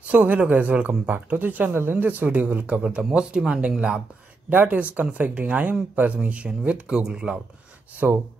So hello guys welcome back to the channel. In this video we'll cover the most demanding lab that is configuring IAM permission with Google Cloud. So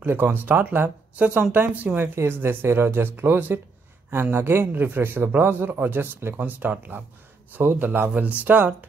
click on start lab. So sometimes you may face this error just close it and again refresh the browser or just click on start lab. So the lab will start.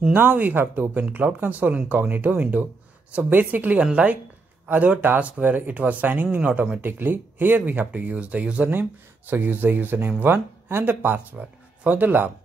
Now we have to open Cloud Console incognito window. So basically unlike other task where it was signing in automatically here we have to use the username. So use the username 1 and the password for the lab.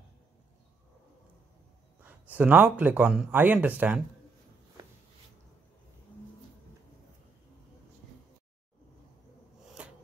So now click on i understand.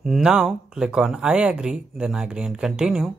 Now click on i agree then agree and continue.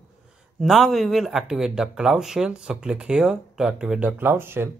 Now we will activate the cloud shell. So click here to activate the cloud shell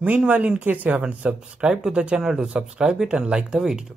Meanwhile, in case you haven't subscribed to the channel, do subscribe it and like the video.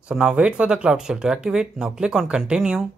So now wait for the Cloud Shell to activate. Now click on continue.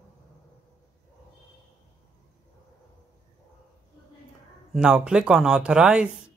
Now click on authorize.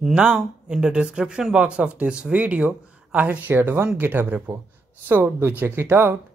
Now in the description box of this video, I have shared one GitHub repo. So do check it out.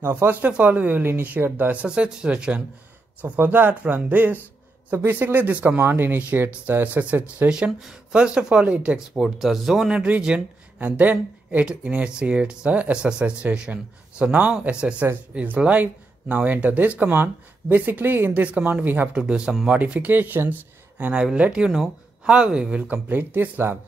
Now first of all, we will initiate the SSH session so for that run this. So basically this command initiates the SSH session. First of all it exports the zone and region and then it initiates the SSH session. So now SSH is live. Now enter this command. Basically in this command we have to do some modifications and I will let you know how we will complete this lab.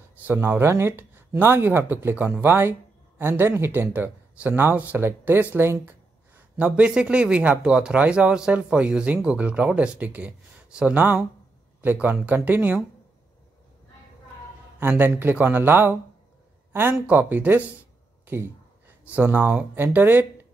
So now run it. Now you have to click on Y and then hit enter. So now select this link now basically we have to authorize ourselves for using Google Cloud SDK. So now click on continue and then click on allow and copy this key. So now enter it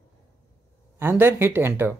and then hit enter.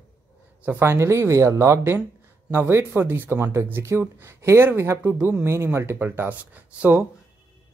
So finally we are logged in. Now wait for this command to execute. Here we have to do many multiple tasks. So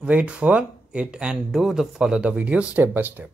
wait for it and do the follow the video step by step.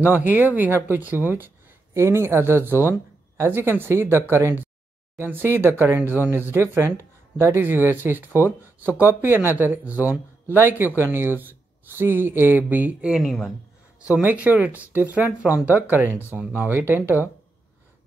Now here we have to choose any other zone. As you can see the current you can see the current zone is different that is US East 4. So copy another zone like you can use C, A, B, anyone. So make sure it's different from the current zone. Now hit enter.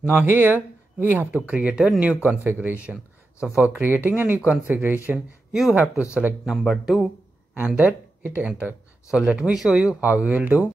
Now here we have to create a new configuration. So for creating a new configuration you have to select number 2 and then hit enter. So let me show you how we will do.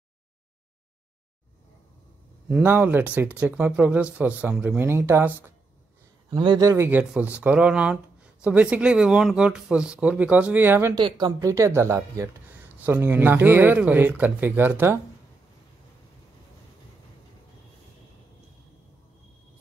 Now let's see check my progress for some remaining task and whether we get full score or not. So basically we won't get full score because we haven't completed the lab yet. So you need now to here wait for it configure the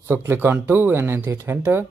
So click on 2 and then hit enter.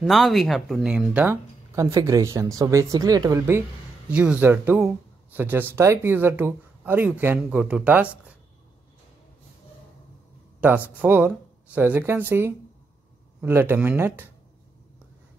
Now we have to name the configuration. So basically it will be user 2. So just type user 2 or you can go to task task 4 so as you can see let a minute.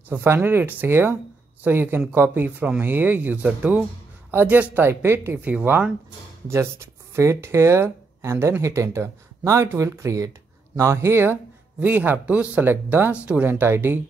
So finally it's here. So you can copy from here user 2 or just type it if you want. Just fit here and then hit enter. Now it will create. Now here we have to select the student id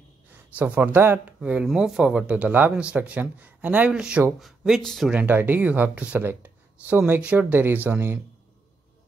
so for that we will move forward to the lab instruction and i will show which student id you have to select. So make sure there is only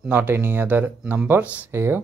not any other numbers here.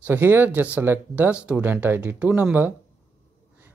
So here just select the student ID 2 number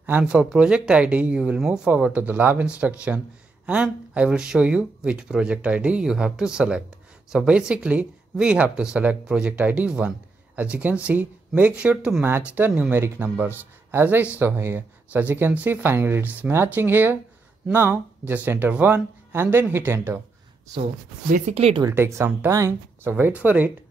and for project ID you will move forward to the lab instruction and I will show you which project ID you have to select. So basically we have to select project ID 1. As you can see make sure to match the numeric numbers as I saw here. So as you can see finally it's matching here. Now just enter 1 and then hit enter. So basically it will take some time. So wait for it.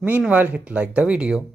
Meanwhile hit like the video.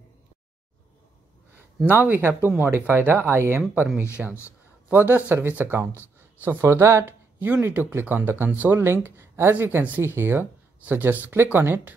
Now we have to modify the IAM permissions for the service accounts. So for that you need to click on the console link as you can see here. So just click on it.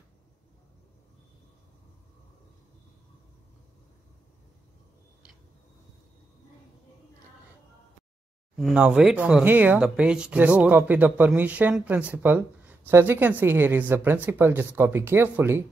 Now wait From for here the page to just load. copy the permission principal so as you can see here is the principal just copy carefully.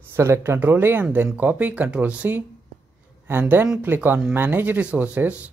Select Ctrl A and then copy Ctrl C and then click on manage resources.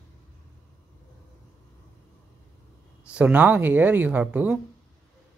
So now here you have to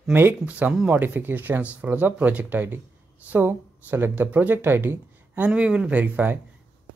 make some modifications for the project ID. So select the project ID and we will verify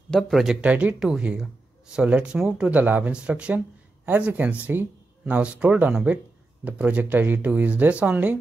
the project ID to here. So let's move to the lab instruction. As you can see, now scroll down a bit. The project ID 2 is this only.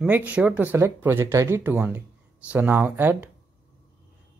Make sure to select project ID 2 only. So now add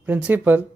principal.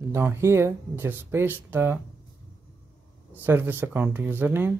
Now here just paste the service account username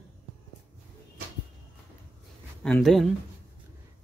and then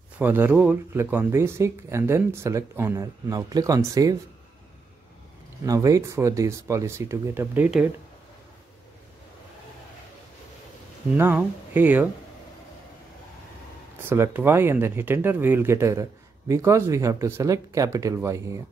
for the role click on basic and then select owner now click on save now wait for this policy to get updated now here select y and then hit enter. We will get error because we have to select capital Y here.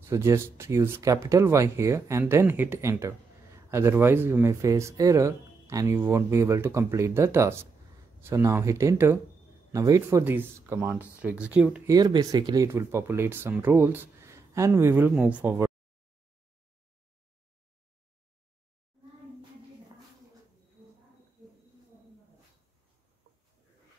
So just use capital Y here and then hit enter. Otherwise you may face error and you won't be able to complete the task. So now hit enter. Now wait for these commands to execute. Here basically it will populate some rules and we will move forward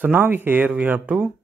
so now here we have to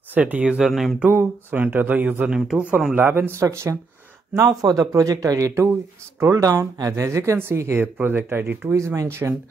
set username 2 so enter the username 2 from lab instruction. Now for the project id 2 scroll down. And as you can see here project id 2 is mentioned.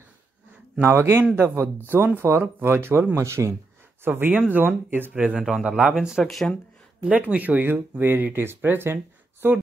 Now again the zone for virtual machine. So vm zone is present on the lab instruction. Let me show you where it is present. So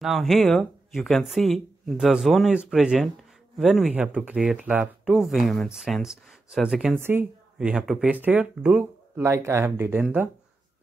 now here you can see the zone is present when we have to create lab 2 vm instance so as you can see we have to paste here do like i have did in the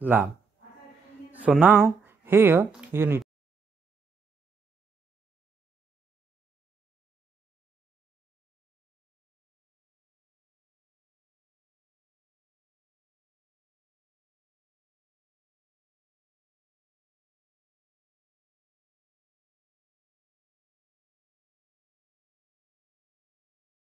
lab. So now here you need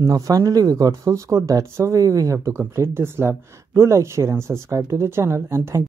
Now finally we got full score that's the way we have to complete this lab. Do like, share and subscribe to the channel and thank